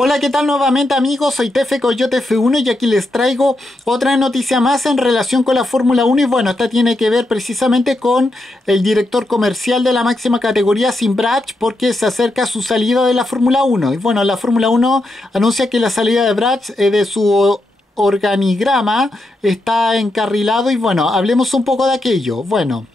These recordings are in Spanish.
Hola, ¿qué tal nuevamente amigos? Soy Tefe Coyote F1 y aquí les traigo otra noticia más en relación con la Fórmula 1 y bueno, esta tiene que ver precisamente con el director comercial de la máxima categoría Simbrach porque se acerca su salida de la Fórmula 1 y bueno, la Fórmula 1 anuncia que la salida de Brach eh, de su organigrama está encarrilado y bueno, hablemos un poco de aquello. Bueno,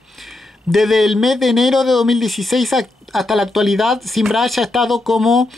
desde el mes de enero de 2016 hasta la actualidad, Simbrach ha estado como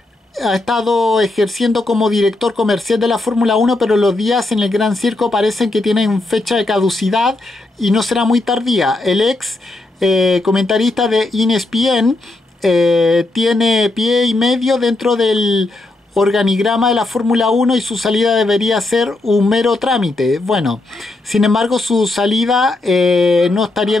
ha estado ejerciendo como director comercial de la Fórmula 1, pero los días en el Gran Circo parecen que tienen fecha de caducidad y no será muy tardía. El ex eh, comentarista de ESPN eh, tiene pie y medio dentro del organigrama de la Fórmula 1 y su salida debería ser un mero trámite. Bueno, sin embargo su salida eh, no estaría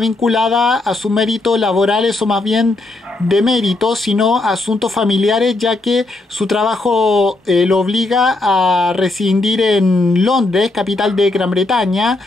vinculada a sus méritos laborales o más bien de mérito, sino a asuntos familiares, ya que su trabajo eh, lo obliga a residir en Londres, capital de Gran Bretaña,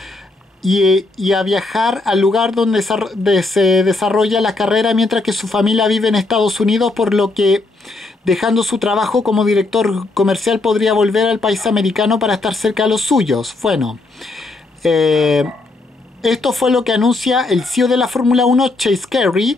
y, y, a viajar al lugar donde se desarrolla la carrera mientras que su familia vive en Estados Unidos, por lo que dejando su trabajo como director comercial podría volver al país americano para estar cerca de los suyos. Bueno, eh, esto fue lo que anuncia el CEO de la Fórmula 1, Chase Carey.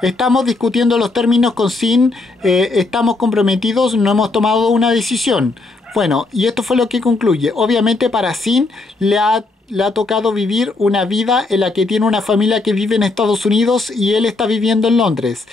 Estamos discutiendo los términos con Sin, eh, estamos comprometidos, no hemos tomado una decisión. Bueno, y esto fue lo que concluye. Obviamente para Sin le ha, le ha tocado vivir una vida en la que tiene una familia que vive en Estados Unidos y él está viviendo en Londres.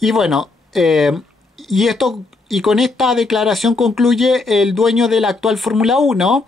Y bueno, eh, y esto y con esta declaración concluye el dueño de la actual Fórmula 1.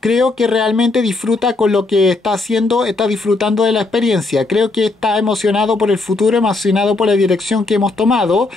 Creo que realmente disfruta con lo que está haciendo, está disfrutando de la experiencia. Creo que está emocionado por el futuro, emocionado por la dirección que hemos tomado.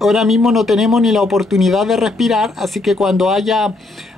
Ahora mismo no tenemos ni la oportunidad de respirar, así que cuando haya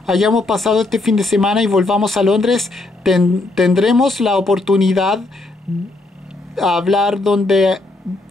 hayamos pasado este fin de semana y volvamos a Londres, tendremos la oportunidad de hablar donde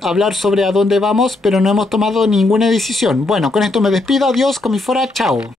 hablar sobre a dónde vamos, pero no hemos tomado ninguna decisión. Bueno, con esto me despido. Adiós, como fuera. Chao.